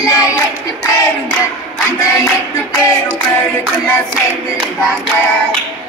சண்டையில எட்டு பேருங்க. அந்த எட்டு பேரும் பேருக்குள்ள சேர்ந்து இருந்தாங்க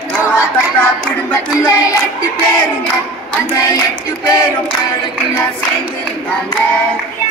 நோவா தாத்தா குடும்பத்துல எட்டு பேருங்க. அந்த எட்டு பேரும் பேருக்குள்ள சேர்ந்து இருந்தாங்க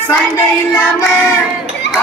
சண்டை இல்லாம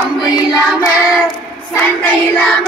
அம்பு இல்லாம சண்டை இல்லாம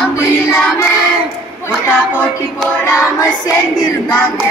அம்பு இல்லாம ஒட்டா போட்டி போடாம சேர்ந்திருந்தாங்க.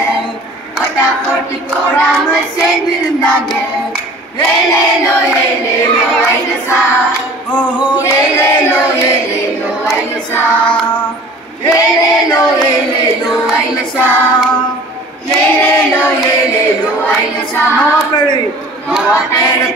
ஒட்டா போட்டி போடாம சேர்ந்திருந்தாங்க.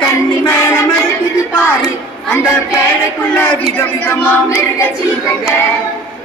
தண்ணி மேல மறுக்குது பாரு. அந்த பேடைக்குள்ள விதவிதமா மிருக ஜீவங்க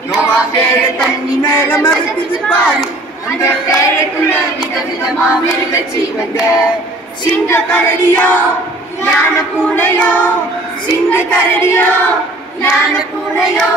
நோவா பேட தண்ணி மேல மறுக்குது பாரு. அந்த பேடைக்குள்ள விதவிதமா மிருக ஜீவங்க சிங்க கரடியோ ஞான பூனையோ சிங்க கரடியோ ஞான பூனையோ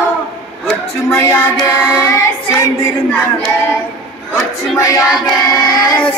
ஒற்றுமையாக சேர்ந்திருந்தாங்க ஒற்றுமையாக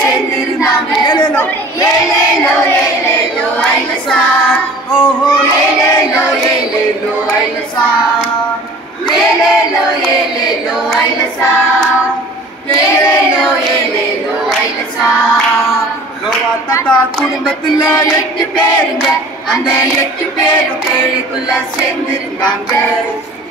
சேர்ந்திருந்தாங்க ஏலேலோ. ஏலேலோ ஏலேலோ ஐலசா ஓஹோ ஏலேலோ ஏலேலோ ஐலசா ஏலேலோ ஏலேலோ ஐலசா ஏலேலோ ஏலேலோ ஐலசா பார்த்தா குடும்பத்துல எட்டு பேருங்க. அந்த எட்டு பேரும் பேருக்குள்ள சேர்ந்திருந்தாங்க.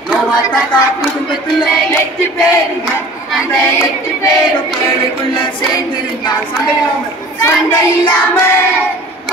நோவா தாத்தா குடும்பத்துல எட்டு பேருங்க. அந்த எட்டு பேரும் பேருக்குள்ள சேர்ந்திருந்தாங்க. சண்டை இல்லாம. சண்டை இல்லாம.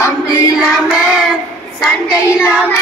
அம்பு இல்லாம. சண்டை இல்லாம.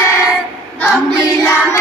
அம்பு இல்லாம.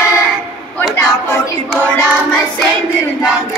போட்டா போட்டி போடாம சேர்ந்திருந்தாங்க.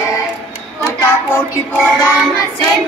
போட்டா போட்டி போடாம சேர்ந்து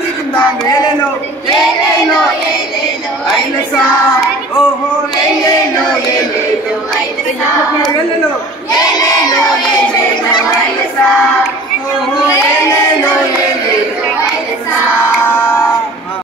ओहो ले ले लो ये ले लो आइए ले लो